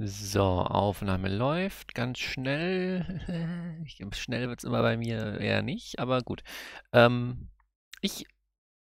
So, Aufnahme läuft ganz schnell. Ich, schnell wird es immer bei mir eher nicht, aber gut. Ähm, ich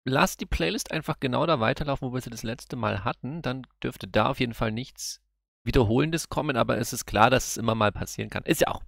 lasse die Playlist einfach genau da weiterlaufen, wo wir sie das letzte Mal hatten. Dann dürfte da auf jeden Fall nichts Wiederholendes kommen, aber es ist klar, dass es immer mal passieren kann. Ist ja auch,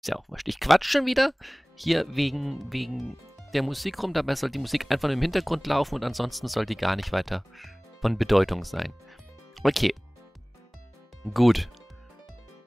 ist ja auch wurscht. Ich quatsch schon wieder hier wegen, wegen der Musik rum. Dabei soll die Musik einfach nur im Hintergrund laufen und ansonsten soll die gar nicht weiter von Bedeutung sein. Okay, Gut.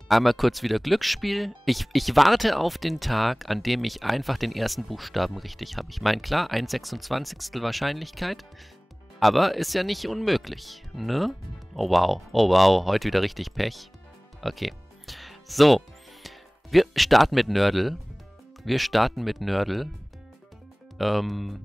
Einmal kurz wieder Glücksspiel. Ich, ich warte auf den Tag, an dem ich einfach den ersten Buchstaben richtig habe. Ich meine, klar, 1 26. Wahrscheinlichkeit. Aber ist ja nicht unmöglich, ne? Oh wow, oh wow, heute wieder richtig Pech. Okay. So. Wir starten mit Nördel. Wir starten mit Nördel. Ähm.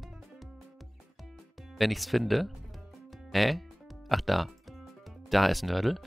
Wenn ich's finde. Hä? Ach, da. Da ist Nördel.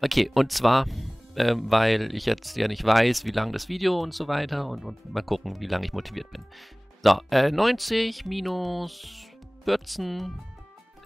Okay, und zwar, äh, weil ich jetzt ja nicht weiß, wie lang das Video und so weiter und, und mal gucken, wie lange ich motiviert bin. So, äh, 90 minus 14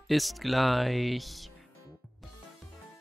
ist gleich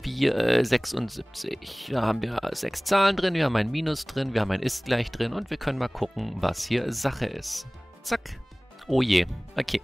4, äh, 76. Da haben wir sechs Zahlen drin, wir haben ein Minus drin, wir haben ein Ist gleich drin und wir können mal gucken, was hier Sache ist. Zack. Oh je. Okay.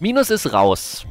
Minus ist raus.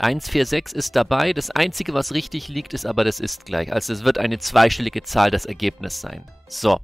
146 ist dabei. Das Einzige, was richtig liegt, ist aber das ist gleich. Also es wird eine zweistellige Zahl das Ergebnis sein. So.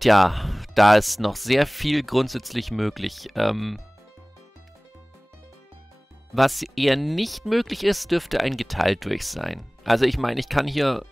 Tja, da ist noch sehr viel grundsätzlich möglich. Ähm, was eher nicht möglich ist, dürfte ein geteilt durch sein. Also ich meine, ich kann hier...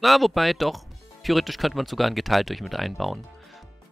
Na, wobei doch. Theoretisch könnte man sogar ein geteilt durch mit einbauen.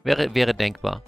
Wäre, wäre denkbar.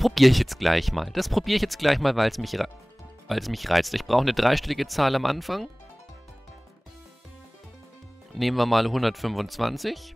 Probiere ich jetzt gleich mal. Das probiere ich jetzt gleich mal, weil es mich, mich reizt. Ich brauche eine dreistellige Zahl am Anfang. Nehmen wir mal 125.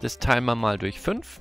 Das teilen wir mal durch 5.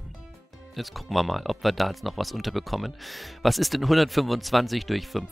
Jetzt gucken wir mal, ob wir da jetzt noch was unterbekommen. Was ist denn 125 durch 5?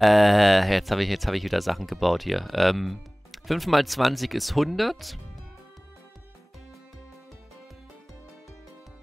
Äh, jetzt habe ich, hab ich wieder Sachen gebaut hier. Ähm, 5 mal 20 ist 100.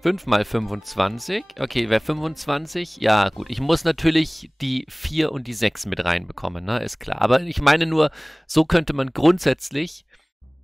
5 mal 25. Okay, wäre 25. Ja, gut. Ich muss natürlich die 4 und die 6 mit reinbekommen, ne? Ist klar. Aber ich meine nur, so könnte man grundsätzlich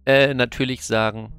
äh, natürlich sagen,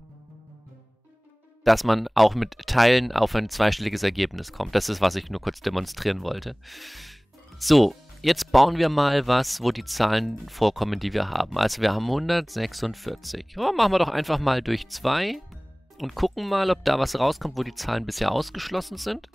dass man auch mit Teilen auf ein zweistelliges Ergebnis kommt. Das ist, was ich nur kurz demonstrieren wollte. So, jetzt bauen wir mal was, wo die Zahlen vorkommen, die wir haben. Also wir haben 146. Ja, machen wir doch einfach mal durch 2 und gucken mal, ob da was rauskommt, wo die Zahlen bisher ausgeschlossen sind.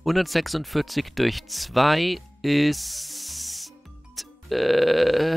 146 durch 2 ist äh,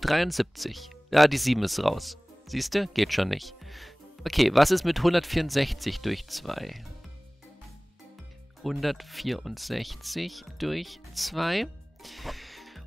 73. Ja, die 7 ist raus. Siehst du? Geht schon nicht. Okay, was ist mit 164 durch 2? 164 durch 2.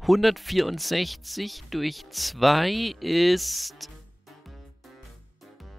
164 durch 2 ist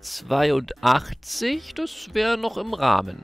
82, das wäre noch im Rahmen.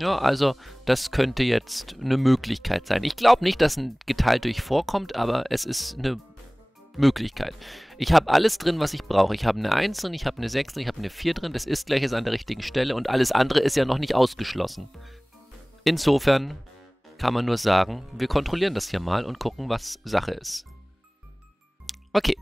Ja, also das könnte jetzt eine Möglichkeit sein. Ich glaube nicht, dass ein geteilt durch vorkommt, aber es ist eine Möglichkeit. Ich habe alles drin, was ich brauche. Ich habe eine 1 drin, ich habe eine 6 drin, ich habe eine 4 drin. Das ist gleich ist an der richtigen Stelle und alles andere ist ja noch nicht ausgeschlossen. Insofern kann man nur sagen, wir kontrollieren das hier mal und gucken, was Sache ist. Okay.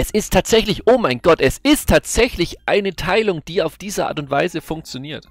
Es ist tatsächlich, oh mein Gott, es ist tatsächlich eine Teilung, die auf diese Art und Weise funktioniert.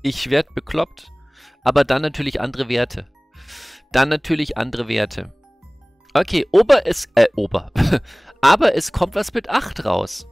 Ich werde bekloppt, aber dann natürlich andere Werte. Dann natürlich andere Werte. Okay, Ober ist, äh, Ober. aber es kommt was mit 8 raus.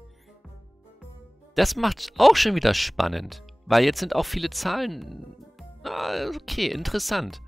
Das macht auch schon wieder spannend, weil jetzt sind auch viele Zahlen. Ah, okay, interessant.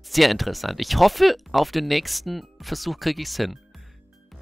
Sehr interessant. Ich hoffe, auf den nächsten Versuch kriege ich es hin.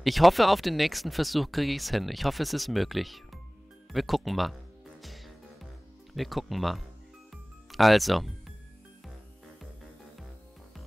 Ich hoffe, auf den nächsten Versuch kriege ich es hin. Ich hoffe, es ist möglich. Wir gucken mal. Wir gucken mal. Also.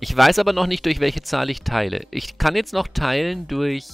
Ich weiß aber noch nicht, durch welche Zahl ich teile. Ich kann jetzt noch teilen durch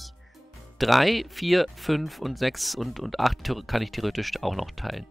3, 4, 5 und 6 und, und 8 kann ich theoretisch auch noch teilen.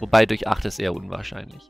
Wobei durch 8 ist eher unwahrscheinlich.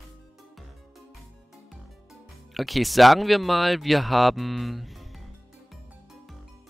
Okay, sagen wir mal, wir haben...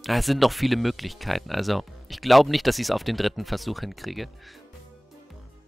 Ah, es sind noch viele Möglichkeiten. Also ich glaube nicht, dass ich es auf den dritten Versuch hinkriege.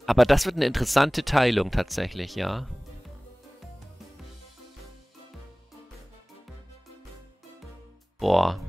Aber das wird eine interessante Teilung tatsächlich, ja. Boah.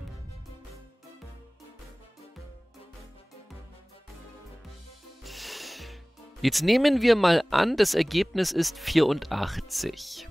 Jetzt nehmen wir mal an, das Ergebnis ist 84.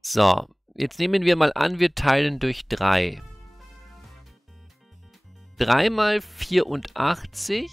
So, jetzt nehmen wir mal an, wir teilen durch 3. 3 mal 84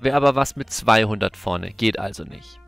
wäre aber was mit 200 vorne. Geht also nicht.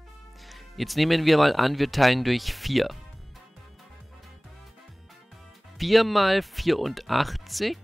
Jetzt nehmen wir mal an, wir teilen durch 4. 4 mal 84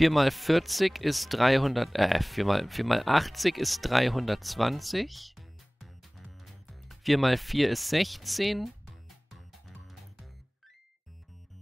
4 mal 40 ist 300, äh, 4 mal, 4 mal 80 ist 320. 4 mal 4 ist 16.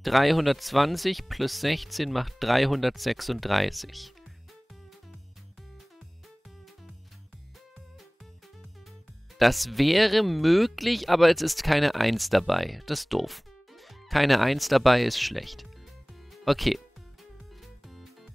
320 plus 16 macht 336. Das wäre möglich, aber es ist keine 1 dabei. Das ist doof. Keine 1 dabei ist schlecht. Okay.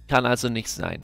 Kann also nicht sein.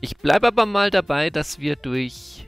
Ich bleibe aber mal dabei, dass wir durch...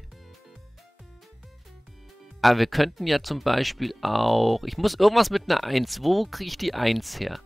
Aber wir könnten ja zum Beispiel auch... Ich muss irgendwas mit einer 1. Wo kriege ich die 1 her?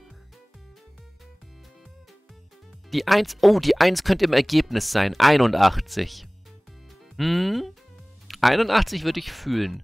Die 1... Oh, die 1 könnte im Ergebnis sein. 81. Hm? 81 würde ich fühlen.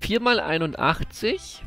4 mal 81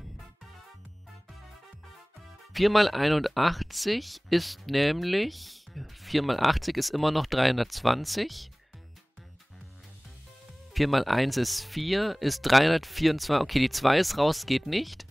4 mal 81 ist nämlich... 4 mal 80 ist immer noch 320. 4 mal 1 ist 4, ist 324. Okay, die 2 ist raus, geht nicht.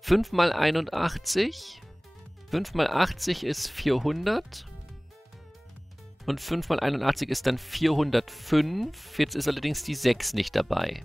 5 mal 81. 5 mal 80 ist 400. Und 5 mal 81 ist dann 405. Jetzt ist allerdings die 6 nicht dabei.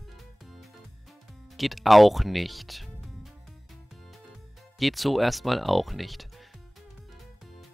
Geht auch nicht. Geht so erstmal auch nicht.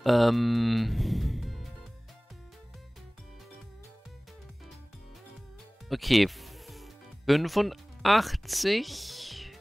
Ähm... Okay. 85.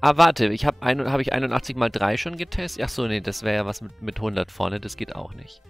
Ah, warte. Ich habe hab ich 81 mal 3 schon getestet? Ach so, nee, das wäre ja was mit, mit 100 vorne. Das geht auch nicht.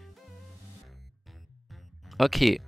Okay.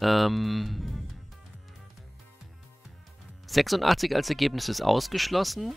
Ähm... 86 als Ergebnis ist ausgeschlossen.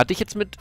Hatte ich jetzt mit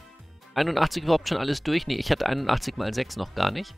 81 überhaupt schon alles durch? Nee, ich hatte 81 mal 6 noch gar nicht.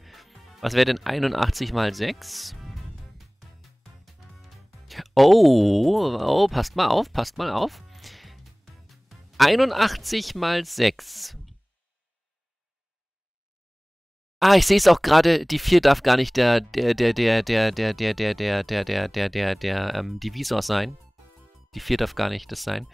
Was wäre denn 81 mal 6? Oh, oh, passt mal auf, passt mal auf. 81 mal 6 Ah, ich sehe es auch gerade, die 4 darf gar nicht der, der, der, der, der, der, der, der, der, der, der, der, der, der, ähm, Divisor sein. Die 4 darf gar nicht das sein.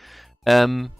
Ähm.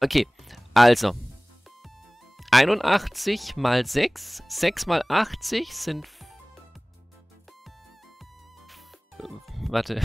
Okay, also. 81 mal 6. 6 mal 80 sind... Warte.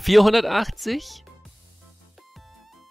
480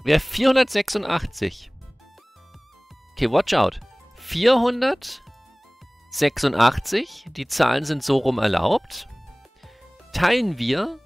wäre 486. Okay, watch out. 486, die Zahlen sind so rum erlaubt. Teilen wir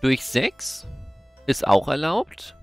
durch 6, ist auch erlaubt.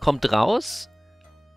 Kommt raus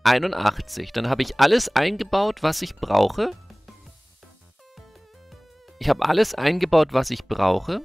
81. Dann habe ich alles eingebaut, was ich brauche. Ich habe alles eingebaut, was ich brauche.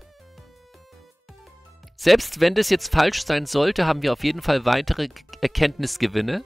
Selbst wenn das jetzt falsch sein sollte, haben wir auf jeden Fall weitere Erkenntnisgewinne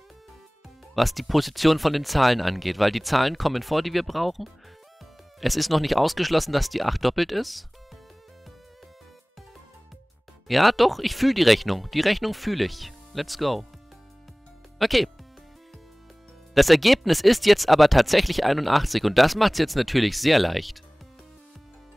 was die Position von den Zahlen angeht, weil die Zahlen kommen vor, die wir brauchen. Es ist noch nicht ausgeschlossen, dass die 8 doppelt ist. Ja, doch, ich fühle die Rechnung. Die Rechnung fühle ich. Let's go. Okay. Das Ergebnis ist jetzt aber tatsächlich 81 und das macht es jetzt natürlich sehr leicht.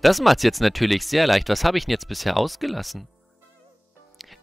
Das macht es jetzt natürlich sehr leicht. Was habe ich denn jetzt bisher ausgelassen?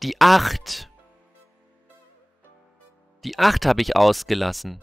Die 8. Die 8 habe ich ausgelassen.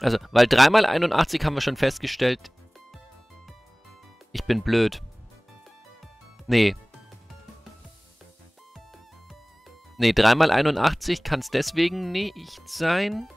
Also, weil 3 mal 81 haben wir schon festgestellt. Ich bin blöd. Nee. Nee, 3 mal 81 kann es deswegen nicht sein.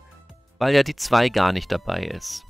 weil ja die 2 gar nicht dabei ist.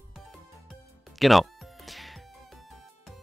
Genau.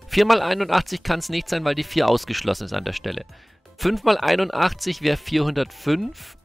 4 mal 81 kann es nicht sein, weil die 4 ausgeschlossen ist an der Stelle. 5 mal 81 wäre 405.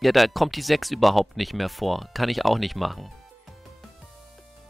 Ja, da kommt die 6 überhaupt nicht mehr vor. Kann ich auch nicht machen.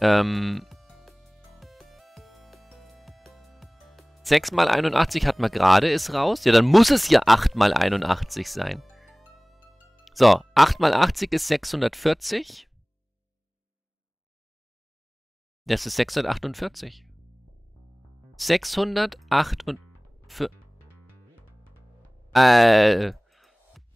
Ähm, 6 mal 81 hat man gerade, ist raus. Ja, dann muss es ja 8 mal 81 sein. So, 8 mal 80 ist 640. Das ist 648. 648. Äh.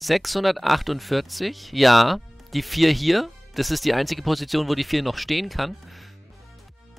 648. Ja. Die 4 hier. Das ist die einzige Position, wo die 4 noch stehen kann.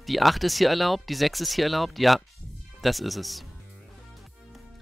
Die 8 ist hier erlaubt. Die 6 ist hier erlaubt. Ja. Das ist es.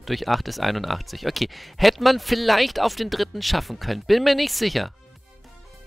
Durch 8 ist 81. Okay. Hätte man vielleicht auf den dritten schaffen können. Bin mir nicht sicher.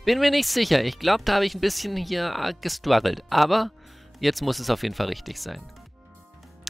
Bin mir nicht sicher. Ich glaube, da habe ich ein bisschen hier gestruggelt. Aber jetzt muss es auf jeden Fall richtig sein.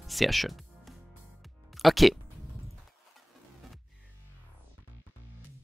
Sehr schön. Okay.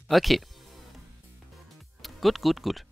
Okay. Gut, gut, gut.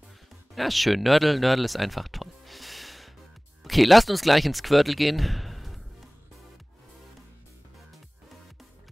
Ja, schön. Nördel, Nördel ist einfach toll. Okay, lasst uns gleich ins Quirtle gehen.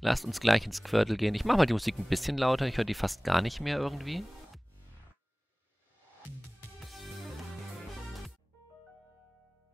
Lasst uns gleich ins Quirtle gehen. Ich mache mal die Musik ein bisschen lauter. Ich höre die fast gar nicht mehr irgendwie.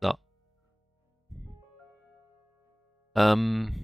So. Ähm,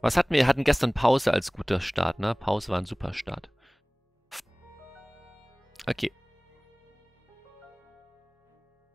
was hatten wir? Wir hatten gestern Pause als guter Start, ne? Pause war ein super Start. Okay.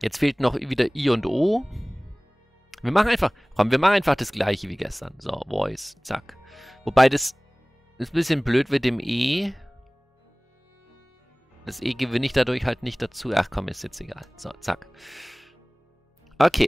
Jetzt fehlt noch wieder I und O. Wir machen einfach, komm, wir machen einfach das gleiche wie gestern. So, Voice, zack. Wobei das ist ein bisschen blöd mit dem E. Das E gewinne ich dadurch halt nicht dazu. Ach komm, ist jetzt egal. So, zack. Okay.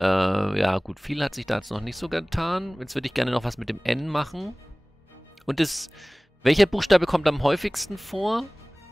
Äh, ja gut, viel hat sich da jetzt noch nicht so getan. Jetzt würde ich gerne noch was mit dem N machen. Und das, welcher Buchstabe kommt am häufigsten vor?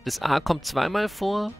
Das A kommt zweimal vor.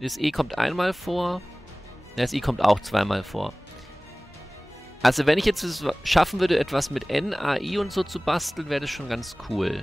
Das E kommt einmal vor. Das I kommt auch zweimal vor. Also wenn ich jetzt es schaffen würde, etwas mit N, A, I und so zu basteln, wäre das schon ganz cool.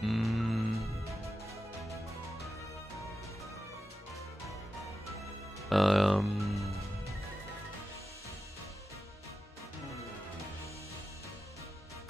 Hm. Ähm.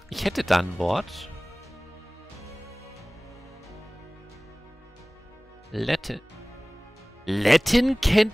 Ich hätte da ein Wort. Latin. Latin kennt...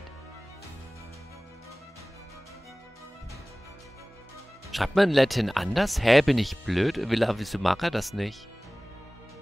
Schreibt man Latin anders? Hä, bin ich blöd? Wieso macht er das nicht?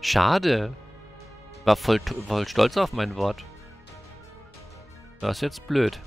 Schade. War voll, voll stolz auf mein Wort. Das ist jetzt blöd.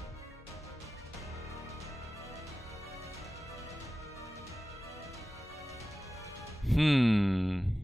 Hm.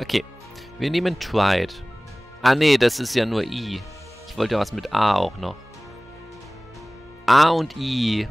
Okay. Wir nehmen tried. Ah nee, das ist ja nur I. Ich wollte ja was mit A auch noch. A und I.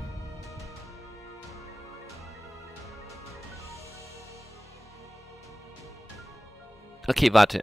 Okay, warte.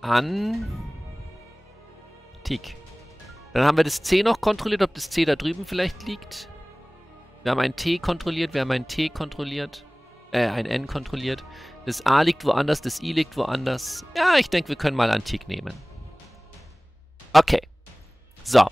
An. Tick. Dann haben wir das C noch kontrolliert, ob das C da drüben vielleicht liegt. Wir haben ein T kontrolliert, wir haben ein T kontrolliert. Äh, ein N kontrolliert. Das A liegt woanders, das I liegt woanders. Ja, ich denke, wir können mal Antik nehmen. Okay. So.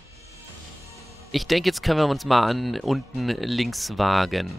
Ich denke, jetzt können wir uns mal an unten links wagen.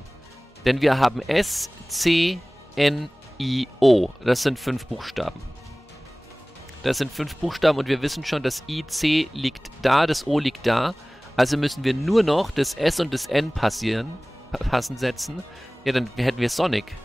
Denn wir haben S, C, N, I, O. Das sind fünf Buchstaben. Das sind fünf Buchstaben und wir wissen schon, das I, C liegt da, das O liegt da. Also müssen wir nur noch das S und das N passieren, passen setzen. Ja, dann hätten wir Sonic.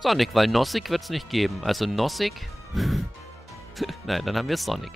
Sonic, weil Nossig wird es nicht geben. Also Nossig. Nein, dann haben wir Sonic.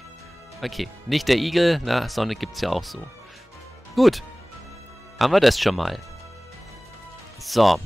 Okay, nicht der Igel. Na, Sonic gibt es ja auch so. Gut. Haben wir das schon mal. So.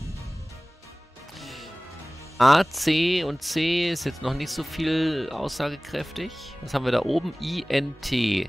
A, C und C ist jetzt noch nicht so viel aussagekräftig. Was haben wir da oben? I, N, T.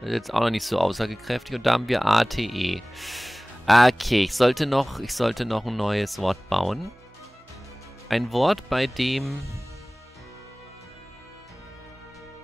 Das ist jetzt auch noch nicht so aussagekräftig. Und da haben wir A, T, E. Okay, ich sollte noch, ich sollte noch ein neues Wort bauen. Ein Wort, bei dem...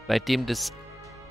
Bei dem das...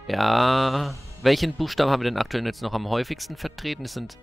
Ja... Welchen Buchstaben haben wir denn aktuell jetzt noch am häufigsten vertreten? Das sind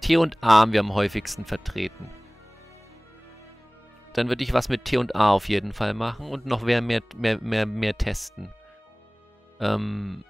T und A haben wir am häufigsten vertreten. Dann würde ich was mit T und A auf jeden Fall machen und noch mehr, mehr, mehr, mehr, mehr testen. Ähm...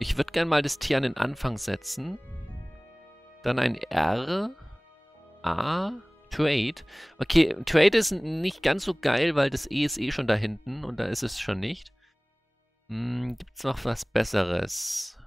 Ich würde gerne mal das T an den Anfang setzen. Dann ein R. A. Trade. Okay, Trade ist nicht ganz so geil, weil das E ist eh schon da hinten und da ist es schon nicht. Hm, es noch was Besseres?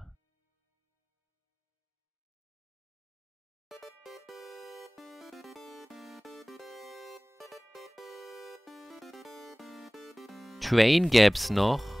Train gäbe es noch.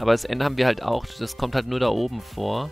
Aber das N haben wir halt auch. Das kommt halt nur da oben vor.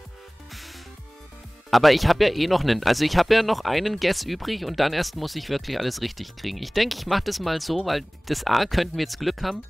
Aber ich habe ja eh noch einen. Also ich habe ja noch einen Guess übrig und dann erst muss ich wirklich alles richtig kriegen. Ich denke, ich mache das mal so, weil das A könnten wir jetzt Glück haben.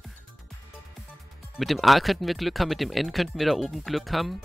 Mit dem A könnten wir Glück haben, mit dem N könnten wir da oben Glück haben.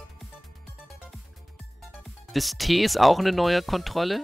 Das T ist auch eine neue Kontrolle.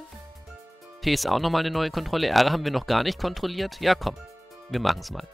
T ist auch nochmal eine neue Kontrolle. R haben wir noch gar nicht kontrolliert. Ja, komm. Wir machen es mal.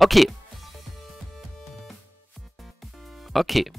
Okay. Okay.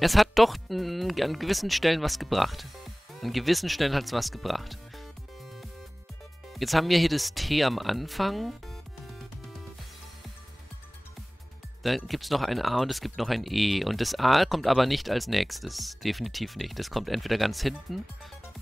Es hat doch an gewissen Stellen was gebracht. An gewissen Stellen hat es was gebracht. Jetzt haben wir hier das T am Anfang. Dann gibt es noch ein A und es gibt noch ein E. Und das A kommt aber nicht als nächstes. Definitiv nicht. Das kommt entweder ganz hinten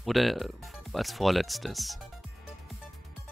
oder als vorletztes.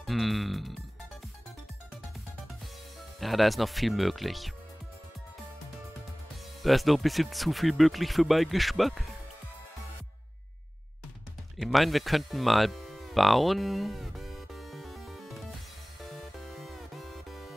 Hm. Ja, da ist noch viel möglich. Da ist noch ein bisschen zu viel möglich für meinen Geschmack. Ich meine, wir könnten mal bauen.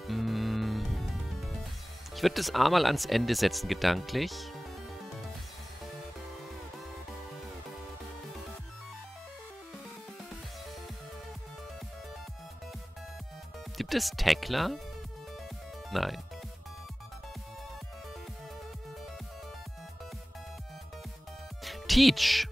Hm. Ich würde das A mal ans Ende setzen, gedanklich. Gibt es Tackler? Nein. Teach.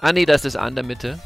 Ah nee, das ist A in der Mitte.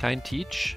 Kein Teach.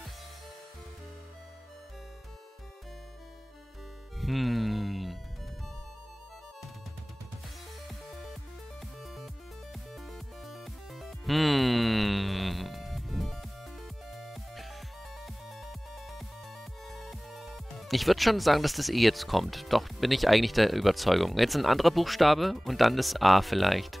Würde schon sagen, dass das E jetzt kommt. Doch, bin ich eigentlich der Überzeugung. Jetzt ein anderer Buchstabe und dann das A vielleicht.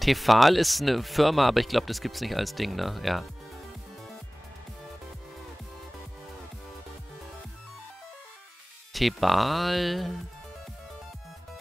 Tefal ist eine Firma, aber ich glaube, das gibt es nicht als Ding, ne? Ja. Tebal.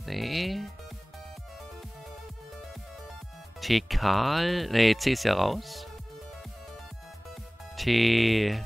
Nee. Tekal. Nee, C ist ja raus. T.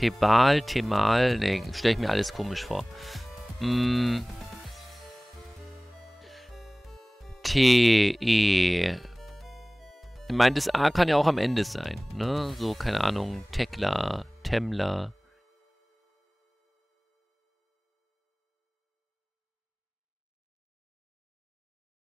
Tebal, Temal. Nee, stelle ich mir alles komisch vor. Hm. T, E. Ich meine, das A kann ja auch am Ende sein, ne? So, keine Ahnung, Tekla, Temla.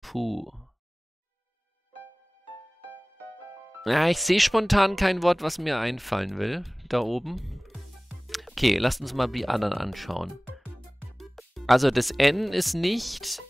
Puh. Ja, ich sehe spontan kein Wort, was mir einfallen will. Da oben. Okay, lasst uns mal die anderen anschauen. Also das N ist nicht...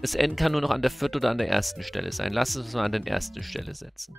Das N kann nur noch an der vierten oder an der ersten Stelle sein. Lasst uns mal an der ersten Stelle setzen.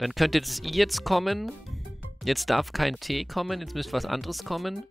Dann könnte das I jetzt kommen. Jetzt darf kein T kommen. Jetzt müsste was anderes kommen.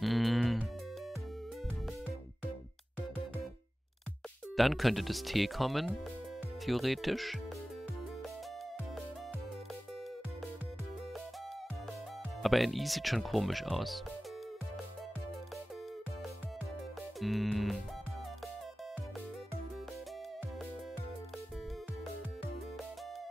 Hm. Dann könnte das T kommen. Theoretisch. Aber NI sieht schon komisch aus. Hm.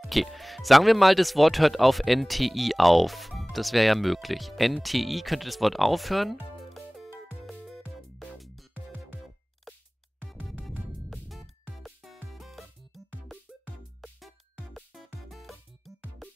Okay, sagen wir mal, das Wort hört auf NTI auf. Das wäre ja möglich. NTI könnte das Wort aufhören.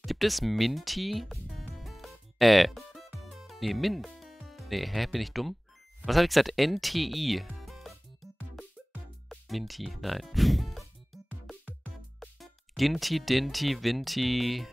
Gibt es Minty? Äh. Nee, Min. Nee, hä? Bin ich dumm? Was habe ich gesagt? NTI. Minty, nein. Ginti, Dinti, Vinti,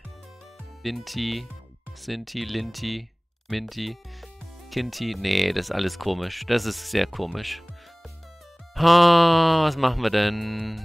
Vinti, Sinti, Linti, Minti, Kinti. Nee, das ist alles komisch. Das ist sehr komisch. Ha, was machen wir denn?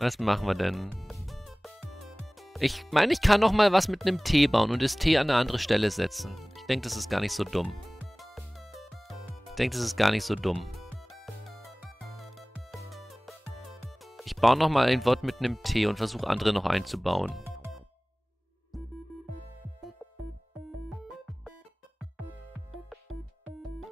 Was machen wir denn? Ich meine, ich kann noch mal was mit einem T bauen und das T an eine andere Stelle setzen. Ich denke, das ist gar nicht so dumm. Ich denke, das ist gar nicht so dumm. Ich baue noch mal ein Wort mit einem T und versuche andere noch einzubauen.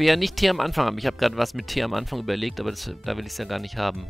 Will ja nicht T am Anfang haben. Ich habe gerade was mit T am Anfang überlegt, aber das, da will ich es ja gar nicht haben.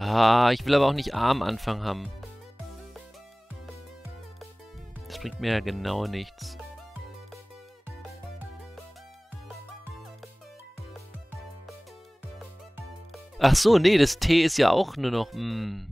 Ah, ich will aber auch nicht A am Anfang haben. Das bringt mir ja genau nichts. Ach so, nee, das T ist ja auch nur noch... Mh.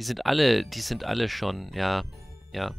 Die sind alle, die sind alle schon, ja, ja.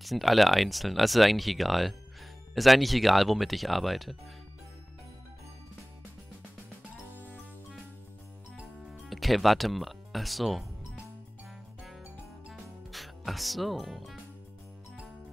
Die sind alle einzeln, also ist eigentlich egal. Ist eigentlich egal, womit ich arbeite. Okay, warte mal. Ach so. Ach so.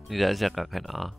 Nee, da ist ja gar kein A.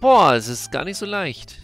Boah, es ist gar nicht so leicht.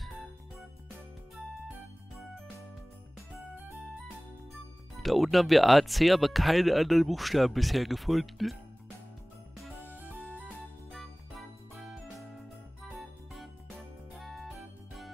Da unten haben wir AC, aber keine anderen Buchstaben bisher gefunden.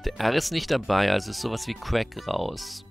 Der R ist nicht dabei, also ist sowas wie Crack raus.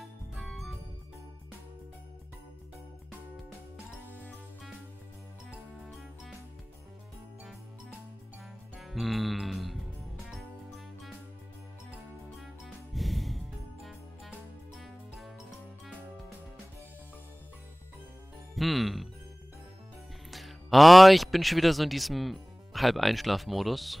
Ah, ich bin schon wieder so in diesem Halb-Einschlaf-Modus.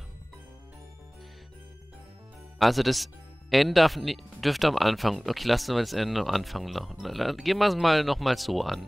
Also das N darf dürfte am Anfang. Okay, lassen wir das N am Anfang noch. Gehen wir es mal nochmal so an.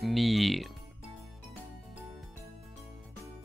Nie.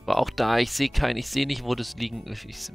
Aber auch da, ich sehe kein, ich sehe nicht, wo das liegen. Ich, ich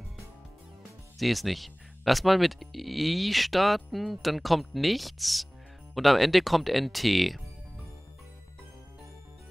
sehe es nicht. Lass mal mit I starten, dann kommt nichts. Und am Ende kommt NT.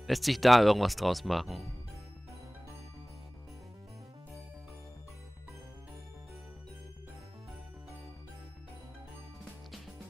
Lässt sich da irgendwas draus machen.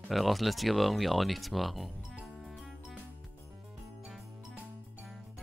Daraus lässt sich aber irgendwie auch nichts machen.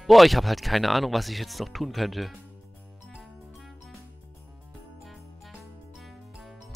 Boah, ich habe halt keine Ahnung, was ich jetzt noch tun könnte.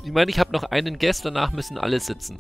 Ich meine, ich habe noch einen Guest, danach müssen alle sitzen.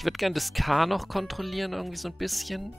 Ich würde gerne das K noch kontrollieren, irgendwie so ein bisschen.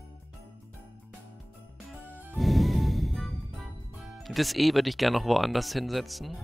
Das E würde ich gerne noch woanders hinsetzen.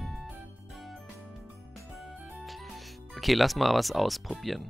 Okay, lass mal was ausprobieren.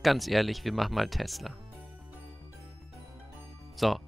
Ach, ganz ehrlich, wir machen mal Tesla. So.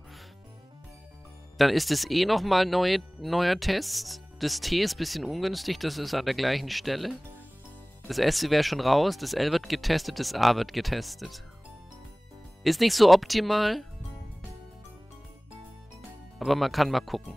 Dann ist es eh nochmal neu, neuer Test. Das T ist ein bisschen ungünstig, das ist an der gleichen Stelle. Das S wäre schon raus, das L wird getestet, das A wird getestet. Ist nicht so optimal. Aber man kann mal gucken.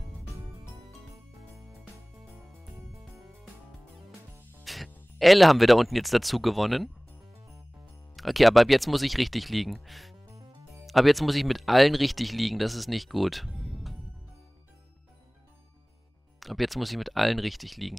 L haben wir da unten jetzt dazu gewonnen. Okay, aber ab jetzt muss ich richtig liegen. Aber jetzt muss ich mit allen richtig liegen. Das ist nicht gut. Ab jetzt muss ich mit allen richtig liegen.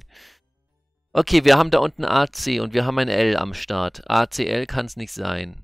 Okay, wir haben da unten AC und wir haben ein L am Start. ACL kann es nicht sein.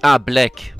Ah, Black.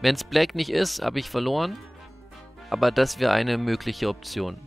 Wenn es Black nicht ist, habe ich verloren. Aber das wäre eine mögliche Option.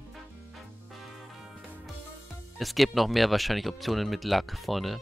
Es gibt noch mehr wahrscheinlich Optionen mit Lack vorne.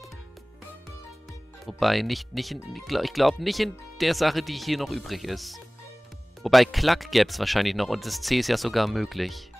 Wobei, nicht, nicht in, ich glaube nicht in der Sache, die hier noch übrig ist. Wobei, Klack gäbe es wahrscheinlich noch und das C ist ja sogar möglich.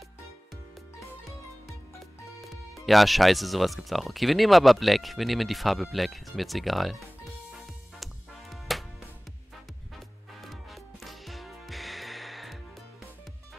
Ja, scheiße, sowas gibt's auch. Okay, wir nehmen aber Black. Wir nehmen die Farbe Black. Ist mir jetzt egal.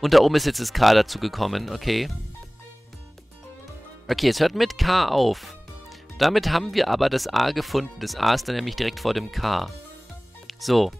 Und da oben ist jetzt das K dazu gekommen. Okay. Okay, es hört mit K auf. Damit haben wir aber das A gefunden. Das A ist dann nämlich direkt vor dem K. So.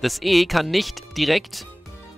Das E kann nicht direkt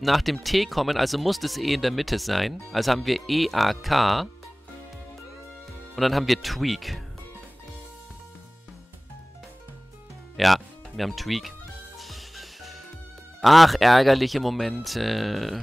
nach dem T kommen, also muss das E in der Mitte sein. Also haben wir E-A-K. Und dann haben wir Tweak. Ja, wir haben Tweak. Ach, ärgerliche Momente.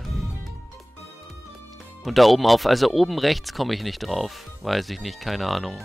Und da oben auf, also oben rechts komme ich nicht drauf. Weiß ich nicht, keine Ahnung.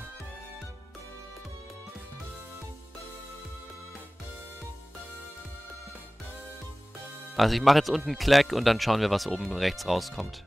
Also ich mache jetzt unten Clack und dann schauen wir, was oben rechts rauskommt.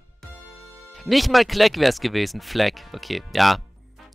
Nicht mal Clack wäre es gewesen. Flag. Okay, ja.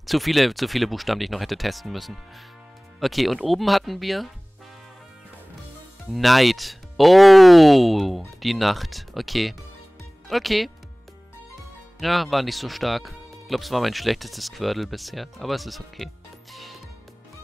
Zu viele, zu viele Buchstaben, die ich noch hätte testen müssen. Okay, und oben hatten wir... Night. Oh, die Nacht. Okay. Okay. Ja, war nicht so stark. Ich glaube, es war mein schlechtestes Quirtle bisher. Aber es ist okay.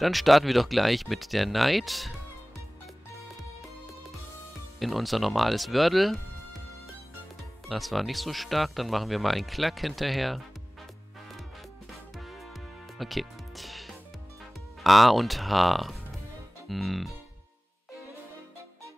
Dann starten wir doch gleich mit der Night. In unser normales Wordle. Das war nicht so stark. Dann machen wir mal einen Klack hinterher. Okay. A und H. Hm.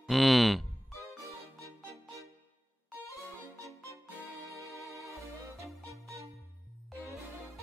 Hm.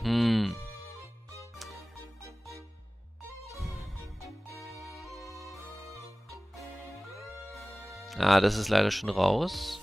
Hm. Ah, das ist leider schon raus.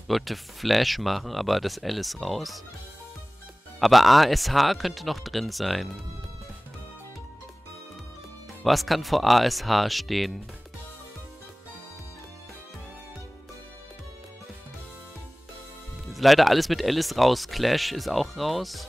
Ich wollte Flash machen, aber das L ist raus. Aber ASH könnte noch drin sein. Was kann vor ASH stehen? Leider alles mit ist raus. Clash ist auch raus.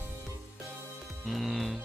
Hm.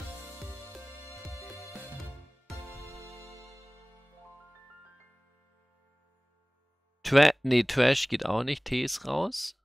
Tra nee, Trash geht auch nicht. T ist raus.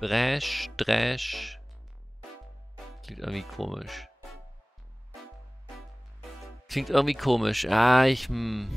Brash, Drash. Klingt irgendwie komisch. Klingt irgendwie komisch. Ah, ich... Hm.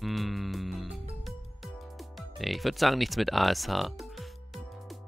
Hm. Nee, ich würde sagen nichts mit ASH.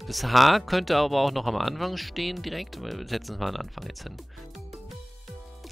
Das H könnte aber auch noch am Anfang stehen direkt. Wir setzen es mal den Anfang jetzt hin.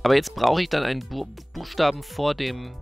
Aber jetzt brauche ich dann einen Bu Buchstaben vor dem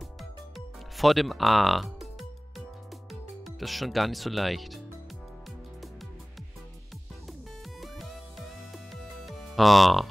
vor dem A. Das ist schon gar nicht so leicht. Ah.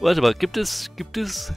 Warte mal, gibt es, gibt es,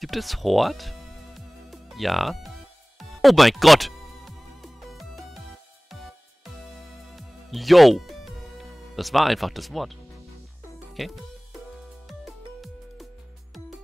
gibt es Hort? Ja. Oh mein Gott! Yo! Das war einfach das Wort. Okay.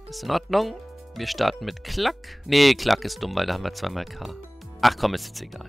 Ist in Ordnung. Wir starten mit Klack. Nee, Klack ist dumm, weil da haben wir zweimal K. Ach komm, ist jetzt egal.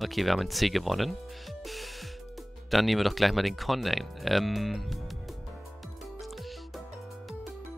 Okay, wir haben ein C gewonnen. Dann nehmen wir doch gleich mal den Con ein. Ähm,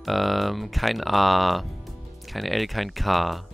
ähm, kein A. Kein L, kein K.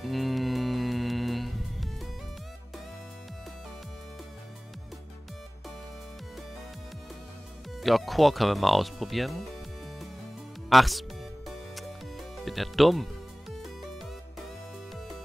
Hm. Ja, Chor können wir mal ausprobieren. Ach, bin ja dumm.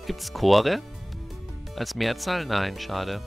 Gibt's Chore? Als Mehrzahl? Nein, schade.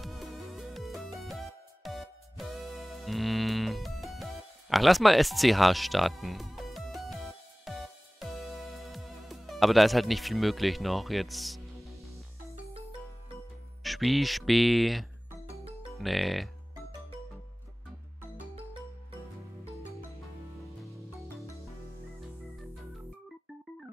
Ach, lass mal SCH starten. Aber da ist halt nicht viel möglich noch jetzt. Spie, Spee. Nee.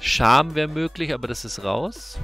Scham wäre möglich, aber das ist raus.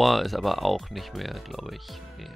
Shore ist aber auch nicht mehr, glaube ich. Nee.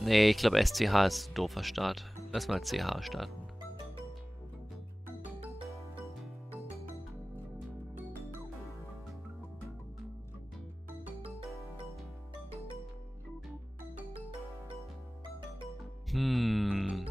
Nee, ich glaube SCH ist ein doofer Start. Lass mal CH starten. Hm.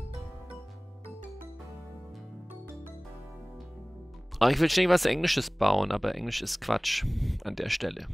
Oh, ich will schnell was Englisches bauen, aber Englisch ist Quatsch an der Stelle.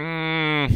Hm.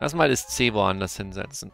Lass mal das C woanders hinsetzen.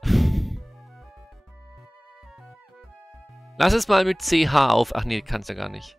Lass es mal mit CH auf. Ach nee, kannst ja gar nicht.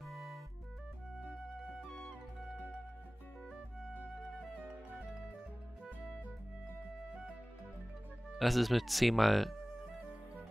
Lass es mit C mal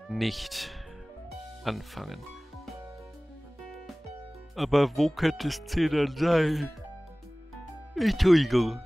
nicht anfangen. Aber wo könnte es C dann sein? Entschuldigung.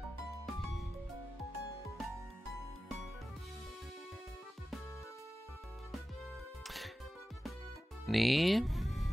Nee.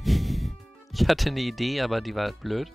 Ich hatte eine Idee, aber die war blöd.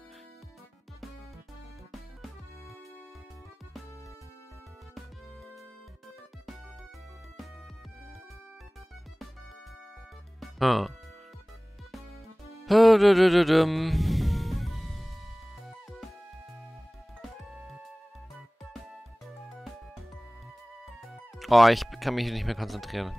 Oh, ich kann mich nicht mehr konzentrieren.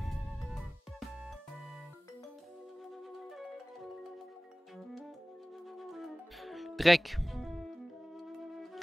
Dreck.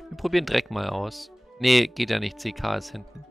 Wir probieren Dreck mal aus. Nee, geht ja nicht. CK ist hinten.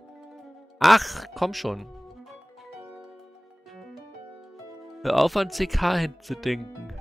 Ach, komm schon. Hör auf an CK hinzudenken.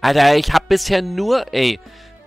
Alter, ich hab bisher nur, ey,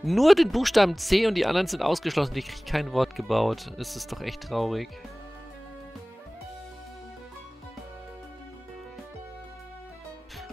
nur den Buchstaben C und die anderen sind ausgeschlossen. Ich krieg kein Wort gebaut. Das ist doch echt traurig.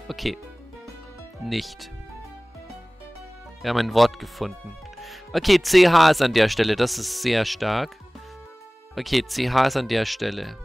Okay. Nicht. Wir haben ein Wort gefunden. Okay, CH ist an der Stelle. Das ist sehr stark. Okay, CH ist an der Stelle.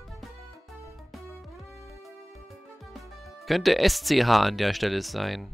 Könnte SCH an der Stelle sein.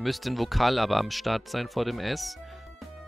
Da müsste ein Vokal aber am Start sein vor dem S.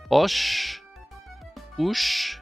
Osch. Usch.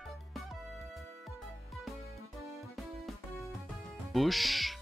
Busch.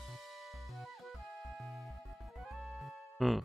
Hm.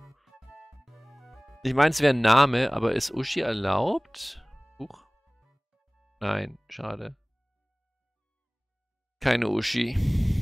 Ich meine, es wäre ein Name, aber ist Uschi erlaubt? Huch. Nein, schade. Keine Uschi.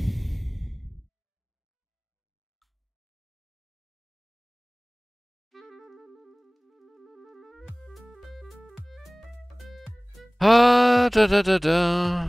Ah, da, da, da, da.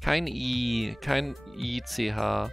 Kein I, kein ICH.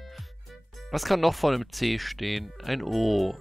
Was kann noch vor dem C stehen? Ein O.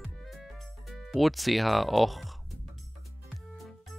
OCH, och.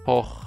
Och.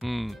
Hm.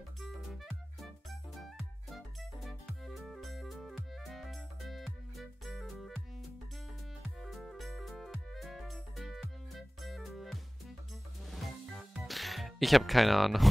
Ich habe keine Ahnung.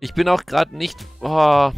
Ich bin auch gerade nicht... Oh.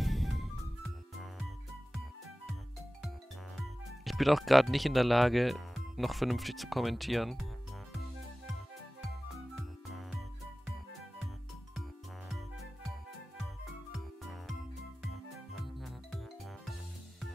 bin auch gerade nicht in der Lage, noch vernünftig zu kommentieren.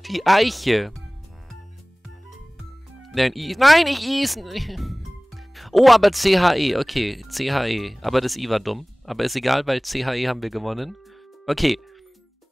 Die Eiche. Nein, I Nein, ich I ist... Oh, aber CHE. Okay, CHE. Aber das I war dumm. Aber ist egal, weil CHE haben wir gewonnen. Okay.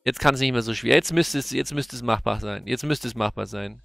Jetzt kann es nicht mehr so schwer. Jetzt müsste es, jetzt müsste es machbar sein. Jetzt müsste es machbar sein.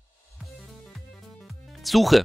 Suche.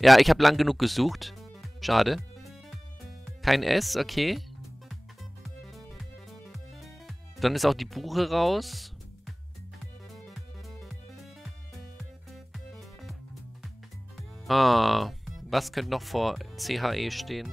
Ja, ich habe lang genug gesucht. Schade. Kein S, okay. Dann ist auch die Buche raus. Ah, was könnte noch vor CHE stehen?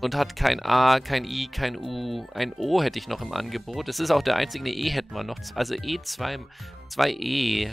Und hat kein A, kein I, kein U. Ein O hätte ich noch im Angebot. Das ist auch der einzige. Ne, E hätten wir noch. Also E2, 2E.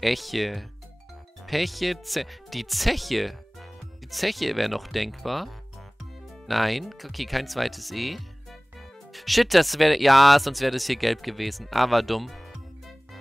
Eche. Peche, Ze Die Zeche. Die Zeche wäre noch denkbar. Nein, okay, kein zweites E. Shit, das wäre... Ja, sonst wäre das hier gelb gewesen. War dumm.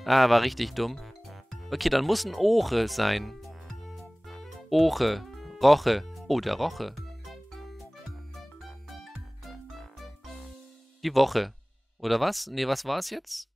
Ah, war richtig dumm. Okay, dann muss ein Oche sein. Oche. Roche. Oh, der Roche. Die Woche. Oder was? Nee, was war es jetzt?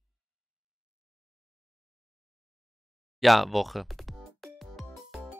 Ja, Woche.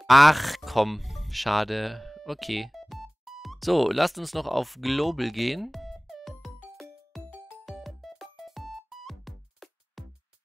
Ach, komm. Schade. Okay. So, lasst uns noch auf Global gehen.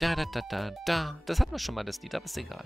Da, da, da, da, da. Das hatten wir schon mal, das Lied, aber ist egal.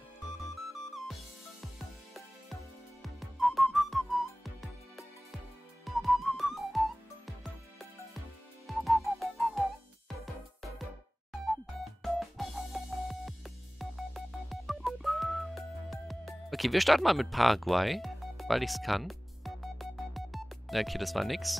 Okay, wir starten mal mit Paraguay, weil ich es kann. Okay, das war nix.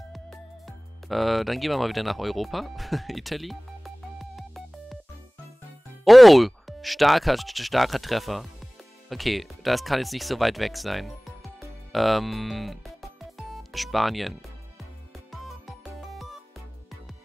Äh, dann gehen wir mal wieder nach Europa. Italy. Oh! Starker, starker Treffer. Okay, das kann jetzt nicht so weit weg sein. Ähm, Spanien.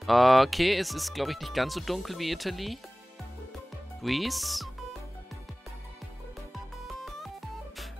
Okay, es ist, glaube ich, nicht ganz so dunkel wie Italy. Greece.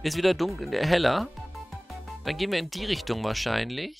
Ist wieder dunkel, äh, heller. Dann gehen wir in die Richtung wahrscheinlich.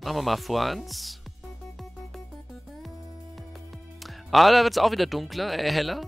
Machen wir mal vor Ah, da wird es auch wieder dunkler, äh, heller.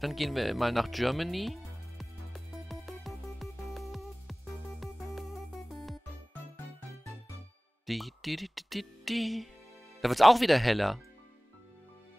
Dann gehen wir mal nach Germany. Die, die, die. Da wird es auch wieder heller.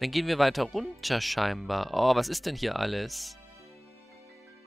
Dann gehen wir weiter runter scheinbar. Oh, was ist denn hier alles?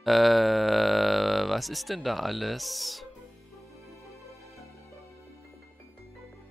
Äh, was ist denn da alles?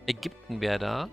Ägypten wäre da.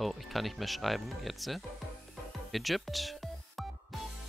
Oh, ich kann nicht mehr schreiben jetzt. Ne? Egypt.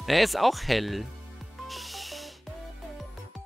Er ist auch hell.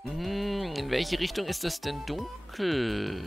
Hm, in welche Richtung ist das denn dunkel?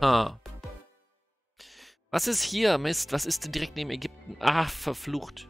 Ha. Was ist hier? Mist, was ist denn direkt neben Ägypten? Ach, verflucht.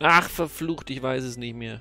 Ach, verflucht, ich weiß es nicht mehr.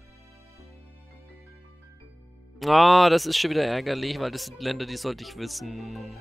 Ah, oh, das ist schon wieder ärgerlich, weil das sind Länder, die sollte ich wissen.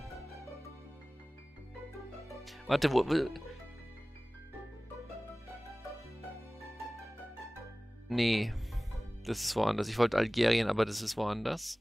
Warte, wo... wo nee. Das ist woanders. Ich wollte Algerien, aber das ist woanders.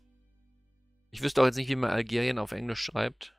Ich wüsste auch jetzt nicht, wie man Algerien auf Englisch schreibt.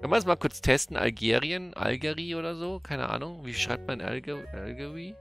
Können wir es mal kurz testen? Algerien? Algerie oder so? Keine Ahnung. Wie schreibt man Alger Algerie?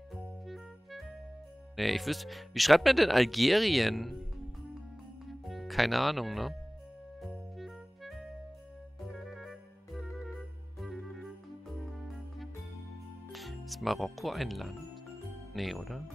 Nee, ich wüsste... Wie schreibt man denn Algerien? Keine Ahnung, ne? Ist Marokko ein Land? Nee, oder?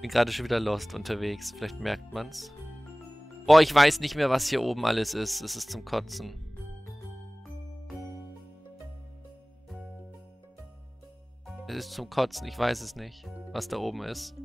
Bin gerade schon wieder lost unterwegs. Vielleicht merkt man's. Boah, ich weiß nicht mehr, was hier oben alles ist. Es ist zum Kotzen. Es ist zum Kotzen. Ich weiß es nicht, was da oben ist.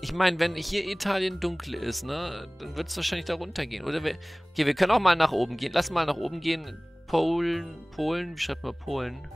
Ich meine, wenn hier Italien dunkel ist, ne, dann wird es wahrscheinlich da runtergehen. Oder wir, okay, wir können auch mal nach oben gehen. Lass mal nach oben gehen. Polen, Polen, wie schreibt man Polen?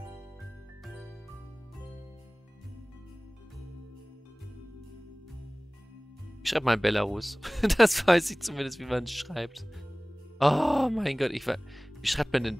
Ich schreibe mal Belarus. das weiß ich zumindest, wie man es schreibt. Oh mein Gott, ich weiß. Wie schreibt man denn?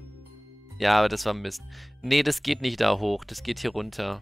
Ja, aber das war Mist. Nee, das geht nicht da hoch. Das geht hier runter.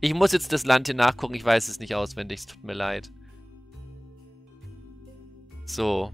Ich muss jetzt das Land hier nachgucken. Ich weiß es nicht auswendig. Es tut mir leid. So.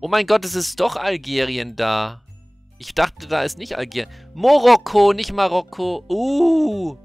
Oh mein Gott, es ist doch Algerien da. Ich dachte, da ist nicht Algerien. Marokko, nicht Marokko. Uh.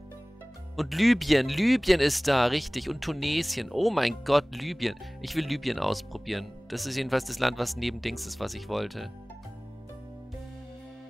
Und Libyen. Libyen ist da, richtig. Und Tunesien. Oh mein Gott, Libyen. Ich will Libyen ausprobieren. Das ist jedenfalls das Land, was neben Dings ist, was ich wollte.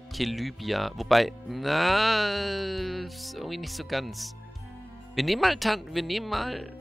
Okay, Libya. Wobei, na, ist irgendwie nicht so ganz. Wir nehmen mal, Tan wir nehmen mal...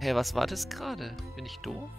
Hä, hey, was war das gerade? Bin ich doof?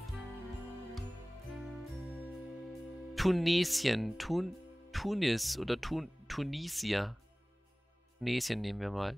Tunesien. Tun Tunis oder Tun Tunisia. Tunesien nehmen wir mal.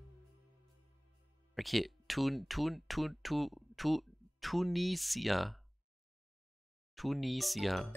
Okay, Tun, Tun, Tun, Tun, Tun, Tunisia. Tunisia.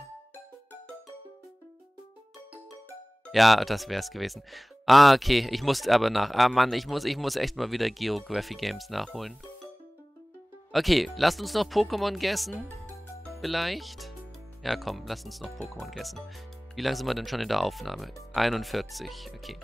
Ja, das wäre es gewesen. Ah, okay. Ich muss aber nach. Ah, Mann, ich muss, ich muss echt mal wieder Geography Games nachholen. Okay, lasst uns noch Pokémon gessen. Vielleicht. Ja, komm, lass uns noch Pokémon gessen. Wie lange sind wir denn schon in der Aufnahme? 41, okay.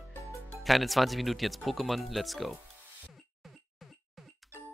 Keine 20 Minuten jetzt Pokémon, let's go.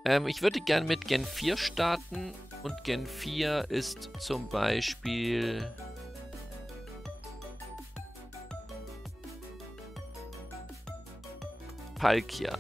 Ähm, ich würde gerne mit Gen 4 starten. Und Gen 4 ist zum Beispiel... Palkia.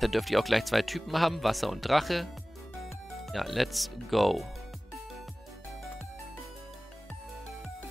Da dürft ihr auch gleich zwei Typen haben, Wasser und Drache. Ja, let's go.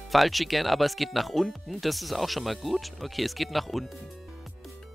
Falsch Gen, aber es geht nach unten. Das ist auch schon mal gut. Okay, es geht nach unten.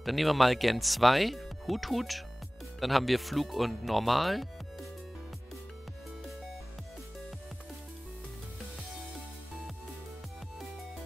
Dann nehmen wir mal Gen 2. Hut, Hut. Dann haben wir Flug und Normal.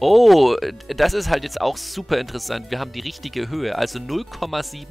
Oh, das ist halt jetzt auch super interessant. Wir haben die richtige Höhe, also 0,7.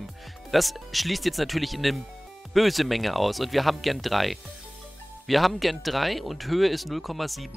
Das schließt jetzt natürlich in eine böse Menge aus. Und wir haben Gen 3. Wir haben Gen 3 und Höhe ist 0,7.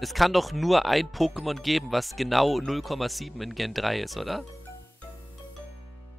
Es kann doch nur ein Pokémon geben, was genau 0,7 in Gen 3 ist, oder?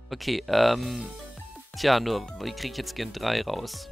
Okay, ähm... Tja, nur, wie kriege ich jetzt Gen 3 raus?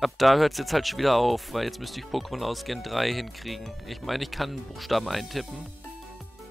Ab da hört es jetzt halt schon wieder auf, weil jetzt müsste ich Pokémon aus Gen 3 hinkriegen. Ich meine, ich kann Buchstaben eintippen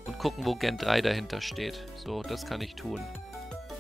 und gucken, wo Gen 3 dahinter steht. So, das kann ich tun.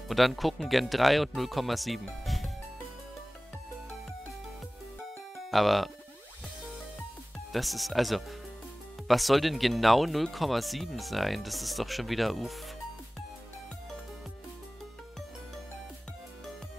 Und dann gucken Gen 3 und 0,7. Aber das ist, also, was soll denn genau 0,7 sein? Das ist doch schon wieder, uff.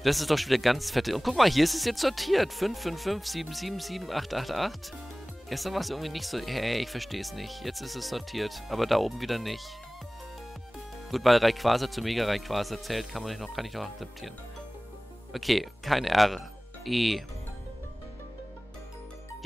Das ist doch schon wieder ganz fette. Und guck mal, hier ist es jetzt sortiert. 5, 5, 5, 7, 7, 7, 8, 8, 8. Gestern war es irgendwie nicht so... Hey, ich verstehe es nicht. Jetzt ist es sortiert. Aber da oben wieder nicht. Gut, weil Rayquaza zu Mega Rayquaza zählt, kann man noch, kann ich noch akzeptieren. Okay, kein R. E.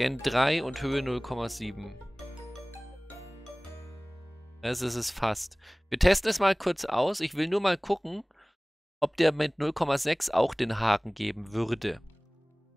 Gen 3 und Höhe 0,7. Das ist es fast. Wir testen es mal kurz aus. Ich will nur mal gucken, ob der mit 0,6 auch den Haken geben würde.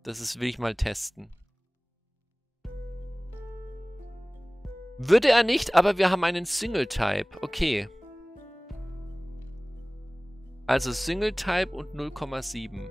Das ist, will ich mal testen. Würde er nicht, aber wir haben einen Single-Type. Okay. Also Single-Type und 0,7.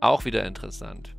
Auch wieder interessant.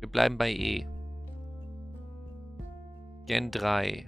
Wir bleiben bei E. Gen 3.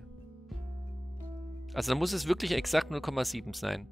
Also dann muss es wirklich exakt 0,7 sein.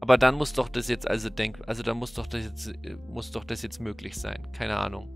Aber dann muss doch das jetzt also denk, also da muss doch das jetzt äh, muss doch das jetzt möglich sein. Keine Ahnung.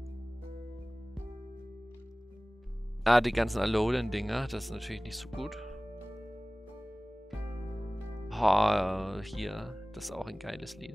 Ah, die ganzen Alolan-Dinger, das ist natürlich nicht so gut. Oh, hier, das ist auch ein geiles Lied.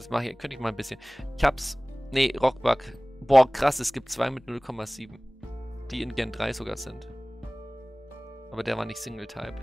Das mache ich, könnte ich mal ein bisschen. Ich hab's. Nee, Rockbug. Boah, krass, es gibt zwei mit 0,7. Die in Gen 3 sogar sind. Aber der war nicht Single-Type.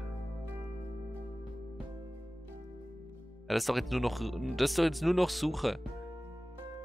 Ja, das ist doch jetzt nur noch. Das ist doch jetzt nur noch Suche.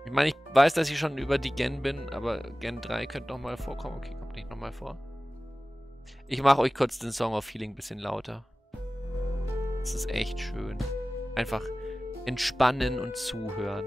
Ich meine, ich weiß, dass ich schon über die Gen bin, aber Gen 3 könnte nochmal vorkommen. Okay, kommt nicht nochmal vor. Ich mache euch kurz den Song of Healing ein bisschen lauter. Das ist echt schön. Einfach entspannen und zuhören.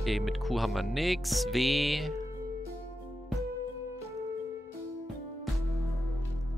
Okay, mit Q haben wir nix. W.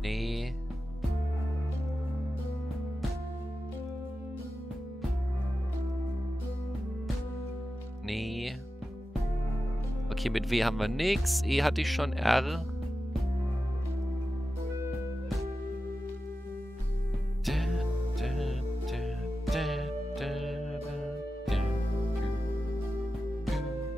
Nee. Nee. Okay, mit W haben wir nix. E hatte ich schon. R.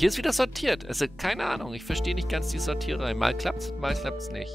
hier ist wieder sortiert. Also keine Ahnung, ich verstehe nicht ganz die Sortiererei. Mal klappt's, mal klappt's nicht.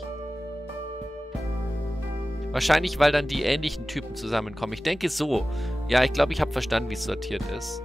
Wahrscheinlich, weil dann die ähnlichen Typen zusammenkommen. Ich denke so. Ja, ich glaube, ich habe verstanden, wie es sortiert ist.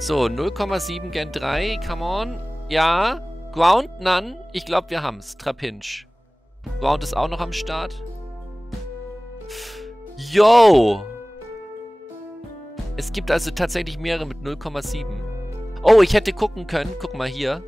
So, 0,7 Gen 3, come on. Ja, Ground, none. Ich glaube, wir haben's. Trapinch. Ground ist auch noch am Start. Yo! Es gibt also tatsächlich mehrere mit 0,7. Oh, ich hätte gucken können. Guck mal hier.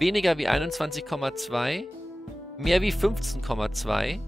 Weniger wie 21,2. Mehr wie 15,2.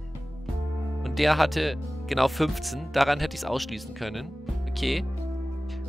Und der hatte genau 15. Daran hätte ich es ausschließen können. Okay.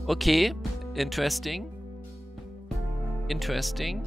Okay. Interesting. Interesting.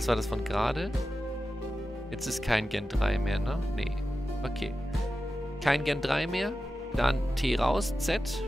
Das war das von gerade. Jetzt ist kein Gen 3 mehr, ne? Nee. Okay. Kein Gen 3 mehr. Dann T raus, Z.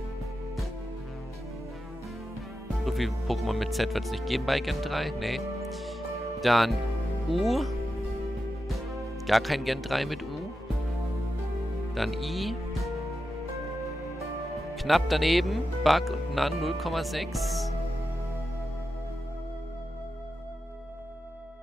So viel Pokémon mit Z wird es nicht geben bei Gen 3. Nee. Dann U. Gar kein Gen 3 mit U. Dann I. Knapp daneben. Bug und Nan 0,6.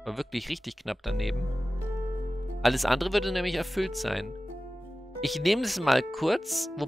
War wirklich richtig knapp daneben. Alles andere würde nämlich erfüllt sein. Ich nehme es mal kurz. Wo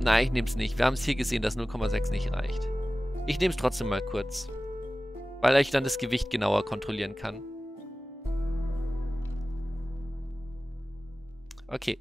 Nein, ich nehme es nicht. Wir haben es hier gesehen, dass 0,6 nicht reicht. Ich nehme es trotzdem mal kurz. Weil ich dann das Gewicht genauer kontrollieren kann. Okay.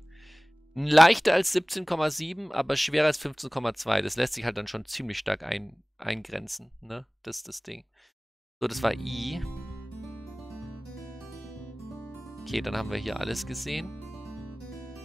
Leichter als 17,7, aber schwerer als 15,2. Das lässt sich halt dann schon ziemlich stark ein, eingrenzen. Ne? Das ist das Ding. So, das war I. Okay, dann haben wir hier alles gesehen.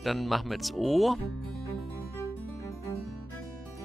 Dann machen wir jetzt O.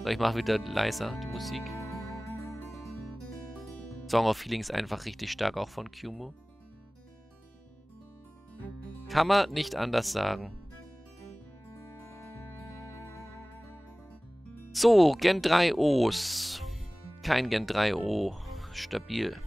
So, ich mache wieder leiser die Musik. Song of Feeling ist einfach richtig stark auch von Kumo. Kann man nicht anders sagen. So, Gen 3 O's. Kein Gen 3 O. Stabil.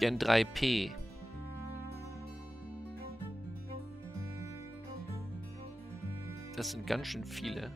Gen 3 P. Das sind ganz schön viele.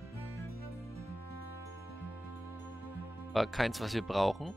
Aber keins, was wir brauchen.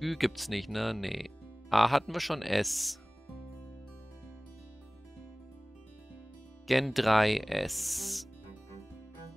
Ü gibt's nicht, ne? Nee. A hatten wir schon S. Gen 3S.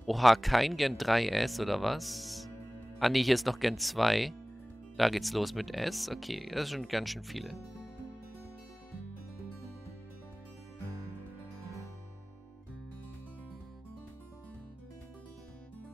Oha, kein Gen 3S oder was? Ah ne, hier ist noch Gen 2. Da geht's los mit S. Okay, das sind ganz schön viele.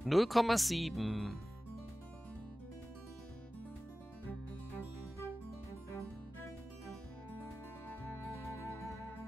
Null Komma sieben.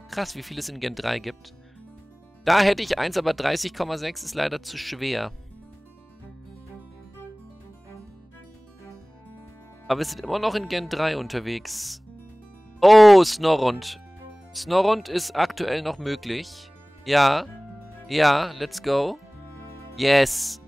Krass, wie viel es in Gen 3 gibt. Da hätte ich eins, aber 30,6 ist leider zu schwer. Aber wir sind immer noch in Gen 3 unterwegs. Oh, Snorrund. Snorrund ist aktuell noch möglich. Ja. Ja, let's go. Yes.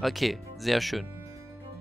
Okay, sehr schön.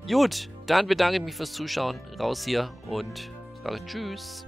Gut, dann bedanke ich mich fürs Zuschauen. Raus hier und sage Tschüss.